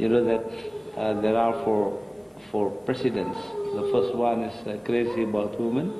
You know that uh, there are four, four presidents. The first one is uh, crazy about women.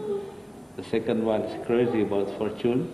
The second one is crazy about fortune.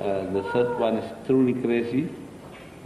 Uh, the third one is truly crazy.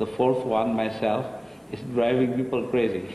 The fourth one, myself, is driving people crazy.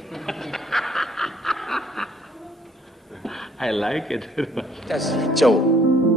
I like it very much.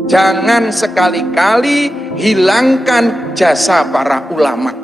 Jangan sekali-kali hilangkan jasa para ulama.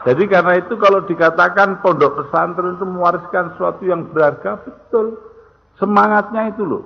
Jadi karena itu kalau dikatakan pondok pesantren itu mewariskan sesuatu yang berharga, betul. Semangatnya itu loh.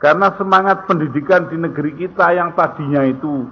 Karena semangat pendidikan di negeri kita yang tadinya itu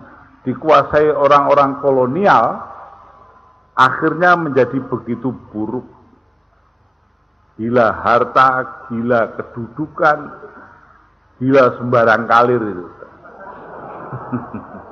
dikuasai orang-orang kolonial, akhirnya menjadi begitu buruk. Gila harta, gila kedudukan, gila sembarang kalir itu.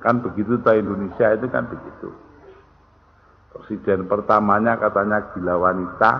kan begitu ta Indonesia itu kan begitu. Presiden pertamanya katanya gila wanita,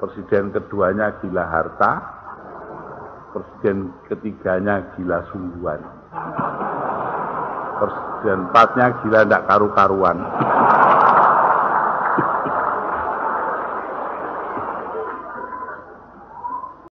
presiden keduanya gila harta, presiden ketiganya gila sungguhan. Presiden empatnya gila ndak karu-karuan.